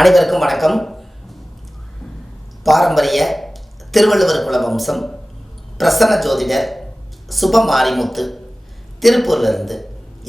அனைவருக்கும் வணக்கம். பாரம்பரிய திருவள்ளுவர் குல வம்சம் பிரசன்ன ஜோதிடர் சுப மாரிமுத்து திருப்பூர்லேருந்து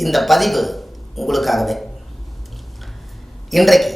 இந்த பதிவு உங்களுக்காகவே. இன்றைக்கு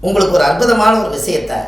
உங்களுக்கு ஒரு அற்புதமான ஒரு விஷயத்தை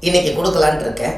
இன்னைக்கு கொடுக்கலான் இருக்கேன்.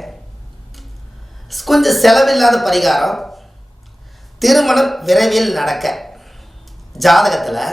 கொஞ்சம் செலவில்லாத பரிகாரம் திருமணம் விரைவில் நடக்க. ஜாதகத்தில்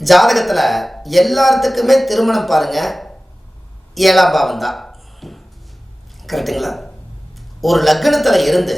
ஜாதகத்தில் எல்லாத்துக்குமே திருமணம் பாருங்கள் ஏழாம் பாவம் தான். கரெக்டுங்களா ஒரு லக்னத்தில் இருந்து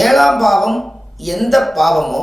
ஏழாம் பாவம் எந்த பாவமோ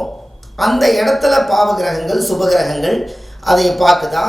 அந்த இடத்துல பாவ கிரகங்கள் சுப கிரகங்கள் அதை பார்க்குதா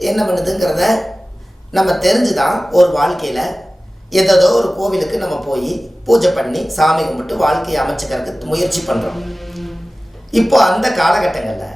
என்ன பண்ணுதுங்கிறத நம்ம தெரிஞ்சு தான் ஒரு வாழ்க்கையில். எதோ ஒரு கோவிலுக்கு நம்ம போய் பூஜை பண்ணி சாமி கும்பிட்டு வாழ்க்கையை அமைச்சுக்கிறதுக்கு முயற்சி பண்ணுறோம் இப்போ அந்த காலகட்டங்களில்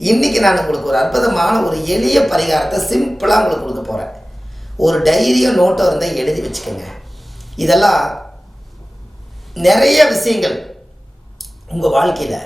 இன்றைக்கி நான் உங்களுக்கு ஒரு அற்புதமான ஒரு எளிய பரிகாரத்தை சிம்பிளாக உங்களுக்கு கொடுக்க போகிறேன் ஒரு டைரியோ நோட்டோ இருந்தால் எழுதி வச்சுக்கோங்க. இதெல்லாம் நிறைய விஷயங்கள் உங்கள் வாழ்க்கையில்.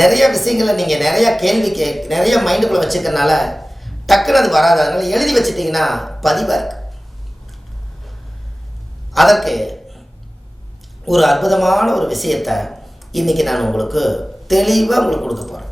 நிறைய விஷயங்களை நீங்கள் நிறையா கேள்வி கே நிறைய மைண்டுக்குள்ளே வச்சுக்கிறனால டக்குன்னு அது வராது. அதனால் எழுதி வச்சிட்டிங்கன்னா பதிவாக இருக்கு. அதற்கு ஒரு அற்புதமான ஒரு விஷயத்தை இன்றைக்கி நான் உங்களுக்கு தெளிவாக உங்களுக்கு கொடுக்க போகிறேன்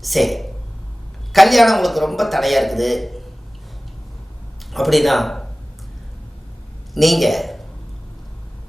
சரி. கல்யாணம் உங்களுக்கு ரொம்ப தடையாக இருக்குது. அப்படின்னா நீங்கள்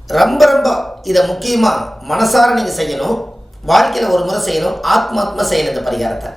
ரொம்ப ரொம்ப இதை முக்கியமாக மனசார நீங்கள் செய்யணும். வாழ்க்கையில் ஒரு முறை செய்யணும். ஆத்மாத்மா செய்யணும் இந்த பரிகாரத்தை.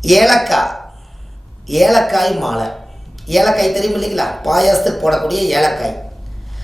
ஏலக்காய். ஏலக்காய் மாலை. ஏலக்காய் தெரியும் இல்லைங்களா? பாயாசத்துக்கு போடக்கூடிய ஏலக்காய்.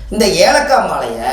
இந்த ஏலக்காய் மாலையை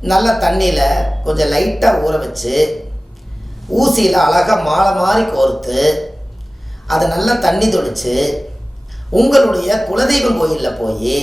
நல்ல தண்ணியில் கொஞ்சம் லைட்டாக ஊற வச்சு ஊசியில் அழகாக மாலை மாதிரி கோர்த்து அதை நல்லா தண்ணி தொளிச்சு உங்களுடைய குலதெய்வம் கோயிலில் போய்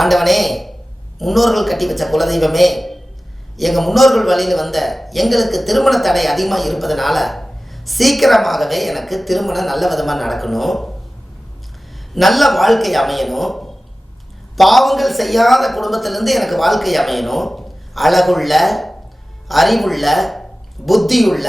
ஆண்டவனே முன்னோர்கள் கட்டி வச்ச குலதெய்வமே எங்கள் முன்னோர்கள் வழியில் வந்த எங்களுக்கு திருமண தடை அதிகமாக இருப்பதனால சீக்கிரமாகவே எனக்கு திருமணம் நல்ல விதமாக நடக்கணும். நல்ல வாழ்க்கை அமையணும். பாவங்கள் செய்யாத குடும்பத்திலேருந்து எனக்கு வாழ்க்கை அமையணும். அழகுள்ள அறிவுள்ள புத்தியுள்ள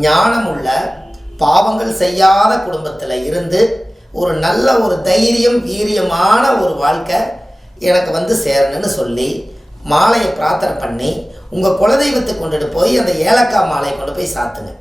ஞானமுள்ள பாவங்கள் செய்யாத குடும்பத்தில் இருந்து ஒரு நல்ல ஒரு தைரியம் வீரியமான ஒரு வாழ்க்கை எனக்கு வந்து சேரணும்னு சொல்லி மாலையை பிரார்த்தனை பண்ணி உங்கள் குலதெய்வத்தை கொண்டுட்டு போய் அந்த ஏலக்காய் மாலையை கொண்டு போய் சாத்துங்க.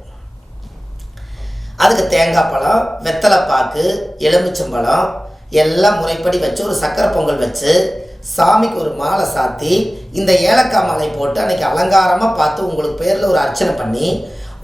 அதுக்கு தேங்காய் பழம் வெத்தலைப்பாக்கு எலுமிச்சம்பழம் எல்லாம் முறைப்படி வச்சு ஒரு சக்கரை பொங்கல் வச்சு சாமிக்கு ஒரு மாலை சாத்தி இந்த ஏலக்காய் மாலை போட்டு அன்னைக்கு அலங்காரமாக பார்த்து உங்களுக்கு பேரில் ஒரு அர்ச்சனை பண்ணி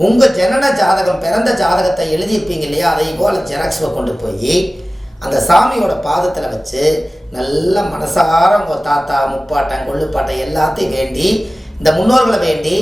உங்கள் ஜனன ஜாதகம் பிறந்த ஜாதகத்தை எழுதியிருப்பீங்க இல்லையா அதை போல் ஜெராக்ஸை கொண்டு போய் அந்த சாமியோட பாதத்தில் வச்சு நல்ல மனசார உங்கள் தாத்தா முப்பாட்டம் கொள்ளுப்பாட்டம் எல்லாத்தையும் வேண்டி இந்த முன்னோர்களை வேண்டி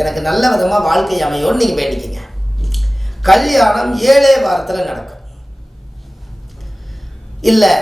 எனக்கு நல்ல விதமாக வாழ்க்கை அமையோன்னு நீங்கள் வேண்டிக்கிங்க. கல்யாணம் ஏழே வாரத்தில் நடக்கும். இல்லை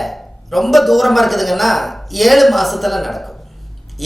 ரொம்ப தூரமாக இருக்குதுங்கன்னா ஏழு மாதத்தில் நடக்கும்.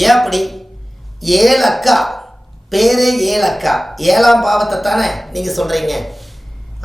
ஏன் அப்படி? ஏழு அக்கா பேரே ஏழு அக்கா ஏழாம் பாவத்தை தானே நீங்கள் சொல்கிறீங்க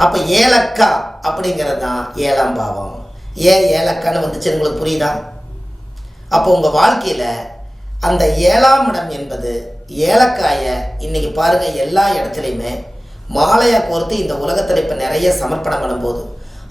அப்போ ஏலக்கா அப்படிங்கிறது தான் ஏழாம் பாவம். ஏன் ஏலக்கான்னு வந்துச்சு உங்களுக்கு புரியுதா? அப்போ உங்கள் வாழ்க்கையில் அந்த ஏழாம் இடம் என்பது ஏலக்காயை இன்றைக்கி பாருங்கள் எல்லா இடத்துலையுமே மாலையாக கோர்த்து இந்த உலகத்தில் இப்போ நிறைய சமர்ப்பணம் பண்ணும்போது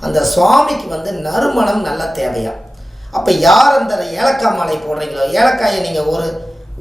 அந்த சுவாமிக்கு வந்து நறுமணம் நல்லா தேவையாக அப்போ யார் அந்த ஏலக்காய் மாலை போடுறீங்களோ? ஏலக்காயை நீங்கள் ஒரு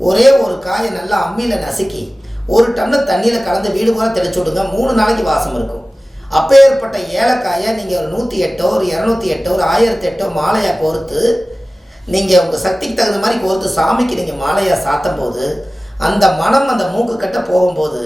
ஒரே ஒரு காயை நல்லா அம்மியில் நசுக்கி ஒரு டன்னு தண்ணியில் கலந்து வீடு பூரா தெளிச்சு விடுங்க. மூணு நாளைக்கு வாசம் இருக்கும். அப்போ ஏற்பட்ட ஏலக்காயை நீங்கள் ஒரு நூற்றி எட்டோ ஒரு இரநூத்தி எட்டோ ஒரு ஆயிரத்தி எட்டோ மாலையாக கோர்த்து நீங்கள் உங்கள் சக்திக்கு தகுந்த மாதிரி கோர்த்து சாமிக்கு நீங்கள் மாலையாக சாத்தும் போது அந்த மனம் அந்த மூக்கு கட்ட போகும்போது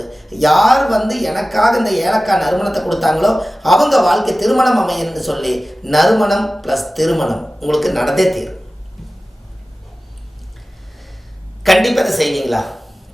யார் வந்து எனக்காக இந்த ஏலக்காய் நறுமணத்தை கொடுத்தாங்களோ அவங்க வாழ்க்கை திருமணம் அமையன்னு சொல்லி நறுமணம் ப்ளஸ் திருமணம் உங்களுக்கு நடந்தே தீரும். கண்டிப்பாக இதை செய்வீங்களா?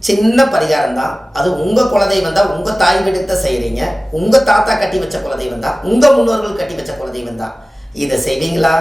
சின்ன பரிகாரம் தான். அது உங்கள் குலதெய்வம் தான். உங்கள் தாய் வீடுத்த செய்கிறீங்க உங்கள் தாத்தா கட்டி வச்ச குலதெய்வம் தான். உங்கள் முன்னோர்கள் கட்டி வச்ச குலதெய்வம் தான். இதை செய்வீங்களா?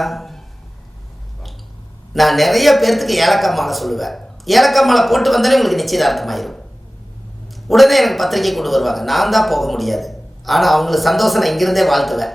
நான் நிறைய பேர்த்துக்கு ஏலக்காய் மாலை சொல்லுவேன். ஏலக்காய் மாலை போட்டு வந்தாலே உங்களுக்கு நிச்சயதார்த்தமாயிரும். உடனே எனக்கு பத்திரிக்கை கொண்டு வருவாங்க. நான் தான் போக முடியாது. ஆனால் அவங்களுக்கு சந்தோஷம் நான் இங்கிருந்தே வாழ்த்துவேன்.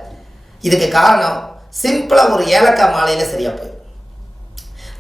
இதுக்கு காரணம் சிம்பிளாக ஒரு ஏலக்காய் மாலையில் சரியாக போயிடும்.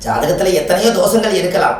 ஜாதகத்தில் எத்தனையோ தோஷங்கள் இருக்கலாம்.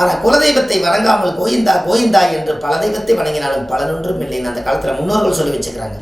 ஆனால் குலதெய்வத்தை வணங்காமல் கோயிந்தா கோயிந்தா என்று பல தெய்வத்தை வணங்கினாலும் பலனொன்றும் இல்லைன்னு அந்த காலத்தில் முன்னோர்கள் சொல்லி வச்சுக்கிறாங்க.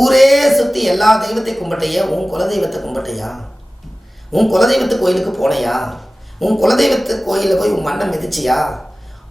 ஊரே சுற்றி எல்லா தெய்வத்தை கும்பிட்டையே? உன் குலதெய்வத்தை கும்பிட்டையா? உன் குலதெய்வத்து கோயிலுக்கு போனையா? உன் குலதெய்வத்து கோயிலில் போய் உன் மண்ணை மிதிச்சியா?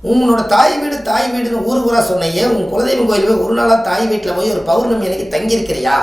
உன்னோட தாய் வீடு தாய் வீடுன்னு ஊர் ஊராக சொன்னையே உன் குலதெய்வம் கோயில் போய் ஒரு நாளாக தாய் வீட்டில் போய் ஒரு பௌர்ணமி அன்னைக்கு தங்கியிருக்கிறியா?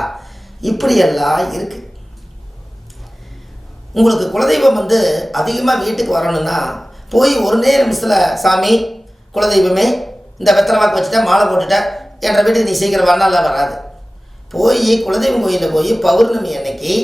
இப்படியெல்லாம் இருக்குது உங்களுக்கு குலதெய்வம் வந்து அதிகமாக வீட்டுக்கு வரணும்னா போய் ஒரு நேரம் நிமிஷத்தில் சாமி குலதெய்வமே இந்த வெத்தலை வாக்கு வச்சுட்டா மாலை போட்டுட்டேன் என்ற வீட்டுக்கு நீ சீக்கிரம் வரனால வராது. போய் குலதெய்வம் கோயிலில் போய் பௌர்ணமி அன்னைக்கு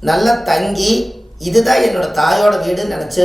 நல்லா தங்கி இதுதான் என்னோட தாயோட வீடுன்னு நினச்சி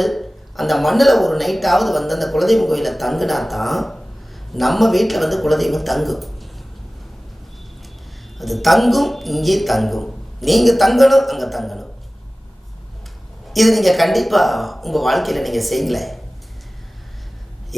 அந்த மண்ணில் ஒரு நைட்டாவது வந்து அந்த குலதெய்வம் கோயிலில் தங்குனா தான் நம்ம வீட்டில் வந்து குலதெய்வம் தங்கும். அது தங்கும் இங்கே தங்கும். நீங்கள் தங்கணும் அங்கே தங்கணும். இது நீங்கள் கண்டிப்பாக உங்கள் வாழ்க்கையில் நீங்கள் செய்யலை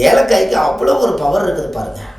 ஏலக்காய்க்கு அவ்வளோ ஒரு பவர் இருக்குது பாருங்கள்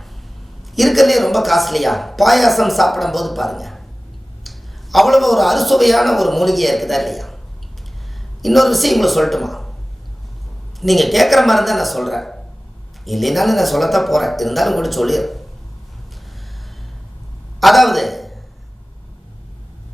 இருக்கிறதுலே ரொம்ப காஸ்ட்லியா? பாயாசம் சாப்பிடும்போது பாருங்கள் அவ்வளோ ஒரு அறுசுவையான ஒரு மூலிகையாக இருக்குதா இல்லையா? இன்னொரு விஷயம் உங்களை சொல்லட்டுமா? நீங்கள் கேட்குற மாதிரி தான் நான் சொல்கிறேன் இல்லைனாலும் நான் சொல்லத்தான் போகிறேன் இருந்தாலும் கூட சொல்லிடுறேன் அதாவது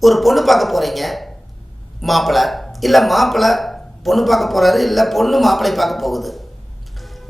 ஒரு பொண்ணு பார்க்க போகிறீங்க மாப்பிள்ளை இல்லை மாப்பிள்ளை பொண்ணு பார்க்க போகிறாரு இல்லை பொண்ணு மாப்பிள்ளை பார்க்க போகுது.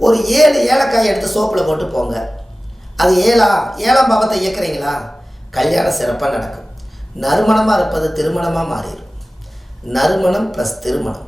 ஒரு ஏழு ஏலக்காய் எடுத்து சோப்பில் போட்டு போங்க. அது ஏழா ஏழாம் பாவத்தை இயக்குறீங்களா? கல்யாணம் சிறப்பாக நடக்கும். நறுமணமாக இருப்பது திருமணமாக மாறிடும். நறுமணம் ப்ளஸ் திருமணம்.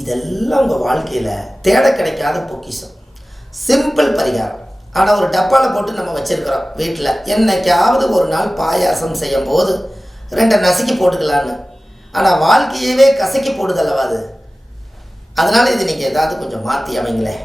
இதெல்லாம் உங்கள் வாழ்க்கையில் தேட கிடைக்காத பொக்கிஷம். சிம்பிள் பரிகாரம். ஆனால் ஒரு டப்பாவில் போட்டு நம்ம வச்சுருக்கிறோம் வீட்டில் என்னைக்காவது ஒரு நாள் பாயாசம் செய்யும் போது ரெண்டை நசுக்கி போட்டுக்கலான்னு ஆனால் வாழ்க்கையவே கசக்கி போடுதல்லவா அது? அதனால் இது நீங்கள் ஏதாவது கொஞ்சம் மாற்றி அமைங்களேன்.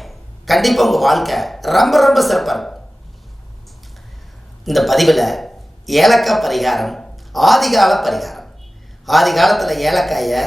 கண்டிப்பாக உங்கள் வாழ்க்கை ரொம்ப ரொம்ப சிறப்பாக இந்த பதிவில் ஏலக்காய் பரிகாரம் ஆதிகால பரிகாரம் ஆதி காலத்தில் ஏலக்காயை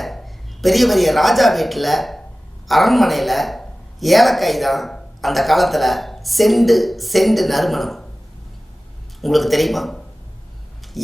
பெரிய பெரிய ராஜா வீட்டில் அரண்மனையில் ஏலக்காய் தான் அந்த காலத்தில் செண்டு செண்டு நறுமணம். உங்களுக்கு தெரியுமா?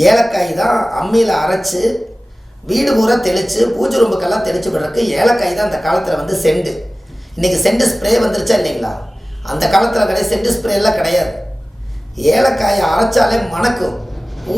ஏலக்காய் தான் அம்மியில் அரைச்சி வீடு பூரா தெளித்து பூஜை ரொம்புக்கெல்லாம் தெளித்து விடுறதுக்கு ஏலக்காய் தான் அந்த காலத்தில் வந்து செண்டு. இன்றைக்கி செண்டு ஸ்ப்ரே வந்துருச்சா இல்லைங்களா? அந்த காலத்தில் கிடையாது செண்டு ஸ்ப்ரேலாம் கிடையாது. ஏலக்காயை அரைச்சாலே மணக்கும்.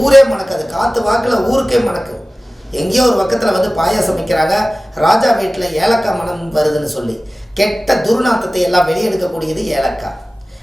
ஊரே மணக்காது. காற்று வாக்கில் ஊருக்கே மணக்கும். எங்கேயோ ஒரு பக்கத்தில் வந்து பாயாசம் வைக்கிறாங்க. ராஜா வீட்டில் ஏலக்காய் மனம் வருதுன்னு சொல்லி. கெட்ட துர்நாத்தத்தை எல்லாம் வெளியெடுக்கக்கூடியது ஏலக்காய்.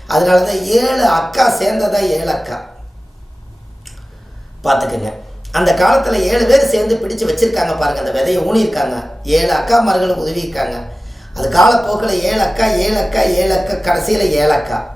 அதனால தான் ஏழு அக்கா சேர்ந்ததா ஏலக்காய். பார்த்துக்குங்க. அந்த காலத்தில் ஏழு பேர் சேர்ந்து பிடிச்சு வச்சிருக்காங்க பாருங்கள் அந்த விதையை ஊனியிருக்காங்க. ஏழு அக்காமார்களும் உதவியிருக்காங்க. அது காலப்போக்கில் ஏழு அக்கா ஏழு அக்கா ஏழு அக்கா கடைசியில் ஏலக்காய்.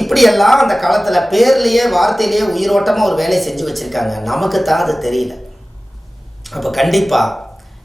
இப்படியெல்லாம் அந்த காலத்தில் பேர்லேயே வார்த்தையிலேயே உயிரோட்டமாக ஒரு வேலையை செஞ்சு வச்சுருக்காங்க. நமக்கு தான் அது தெரியல. அப்போ கண்டிப்பாக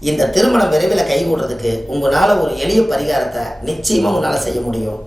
இந்த திருமணம் விரைவில் கைகூடுறதுக்கு உங்களால் ஒரு எளிய பரிகாரத்தை நிச்சயமாக உங்களால் செய்ய முடியும்.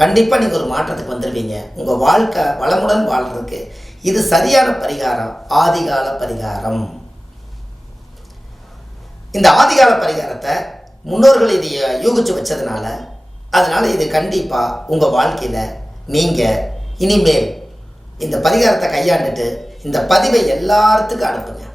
கண்டிப்பாக நீங்கள் ஒரு மாற்றத்துக்கு வந்துடுவீங்க உங்கள் வாழ்க்கை வளமுடன் வாழ்கிறதுக்கு இது சரியான பரிகாரம். ஆதிகால பரிகாரம். இந்த ஆதிகால பரிகாரத்தை முன்னோர்கள் இதை யூகிச்சு வச்சதுனால அதனால் இது கண்டிப்பாக உங்கள் வாழ்க்கையில் நீங்கள் இனிமேல் இந்த பரிகாரத்தை கையாண்டுட்டு இந்த பதிவை எல்லாத்துக்கும் அனுப்புங்க.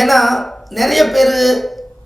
ஏன்னா நிறைய பேர்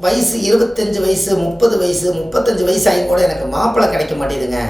வயசு இருபத்தஞ்சி வயசு முப்பது வயசு முப்பத்தஞ்சு வயசு ஆகி கூட எனக்கு மாப்பிள்ளை கிடைக்க மாட்டேதுங்க.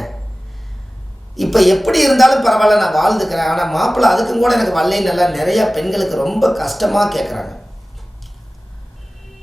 இப்போ எப்படி இருந்தாலும் பரவாயில்ல நான் வாழ்ந்துக்கிறேன். ஆனால் மாப்பிள்ளை அதுக்கும் கூட எனக்கு வரலைன்னு நிறையா பெண்களுக்கு ரொம்ப கஷ்டமாக கேட்குறாங்க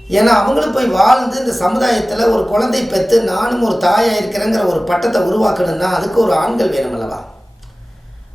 ஏன்னா அவங்களும் போய் வாழ்ந்து இந்த சமுதாயத்தில் ஒரு குழந்தை பெற்று நானும் ஒரு தாயாக இருக்கிறேங்கிற ஒரு பட்டத்தை உருவாக்கணும்னா அதுக்கு ஒரு ஆண்கள் வேணும் அல்லவா?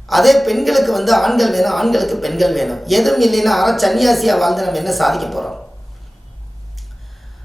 அதே பெண்களுக்கு வந்து ஆண்கள் வேணும் ஆண்களுக்கு பெண்கள் வேணும். எதுவும் இல்லைன்னா அற சன்னியாசியாக வாழ்ந்து நம்ம என்ன சாதிக்க போகிறோம்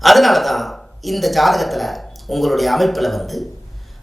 அதனால தான் இந்த ஜாதகத்தில் உங்களுடைய அமைப்பில் வந்து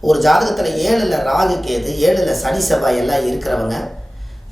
ஒரு ஜாதகத்தில் ஏழில் ராகு கேது ஏழில் சனி செவ்வாய் எல்லாம் இருக்கிறவங்க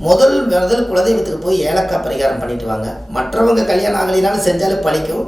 முதல் முதல் குலதெய்வத்துக்கு போய் ஏலக்காய் பரிகாரம் பண்ணிட்டு வாங்க. மற்றவங்க கல்யாணம் ஆகலினாலும் செஞ்சாலும் பழிக்கும்.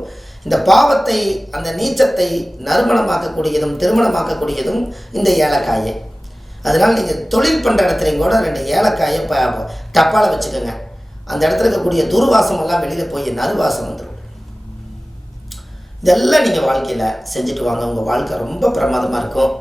இந்த பாவத்தை அந்த நீச்சத்தை நறுமணமாக்கக்கூடியதும் திருமணமாக்கக்கூடியதும் இந்த ஏலக்காயை. அதனால் நீங்கள் தொழில் பண்ணுற இடத்துலையும் கூட ரெண்டு ஏலக்காயை ப டப்பாவில் வச்சுக்கோங்க. அந்த இடத்துல இருக்கக்கூடிய துர்வாசம் எல்லாம் வெளியில் போய் நறுவாசம் வந்துடும் இதெல்லாம் நீங்கள் வாழ்க்கையில் செஞ்சுட்டு வாங்க. உங்கள் வாழ்க்கை ரொம்ப பிரமாதமாக இருக்கும்.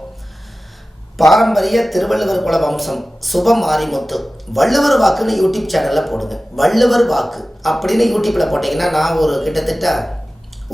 பாரம்பரிய திருவள்ளுவர் குல வம்சம் சுப மாரிமுத்து வள்ளுவர் வாக்குன்னு யூடியூப் சேனலில் போடுங்க. வள்ளுவர் வாக்கு. அப்படின்னு யூடியூப்பில் போட்டிங்கன்னா நான் ஒரு கிட்டத்தட்ட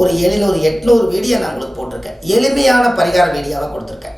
ஒரு எழுநூறு எட்நூறு வீடியோ நான் உங்களுக்கு போட்டிருக்கேன். எளிமையான பரிகார வீடியோவாக கொடுத்துருக்கேன்.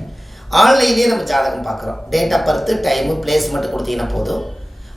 ஆன்லைன்லேயே நம்ம ஜாதகம் பார்க்குறோம். Date of birth time place மட்டும் கொடுத்தீங்கன்னா போதும்.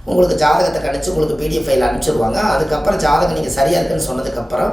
உங்களுக்கு ஜாதகத்தை கணிச்சு உங்களுக்கு பிடிஎஃப் ஃபைல் அனுப்பிச்சிடுவாங்க அதுக்கப்புறம் ஜாதகம் நீங்கள் சரியாக இருக்குன்னு சொன்னதுக்கப்புறம்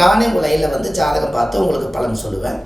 நானே உங்கள் லைனில் வந்து ஜாதகம் பார்த்து உங்களுக்கு பலன் சொல்லுவேன்.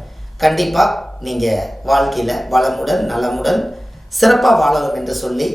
கண்டிப்பாக நீங்கள் வாழ்க்கையில் வளமுடன் நலமுடன் சிறப்பாக வாழணும் என்று சொல்லி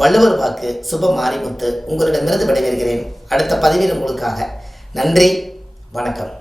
வள்ளுவர் வாக்கு சுப மாரிமுத்து உங்களிடமிருந்து விடைபெறுகிறேன். அடுத்த பதிவில் உங்களுக்காக நன்றி வணக்கம்.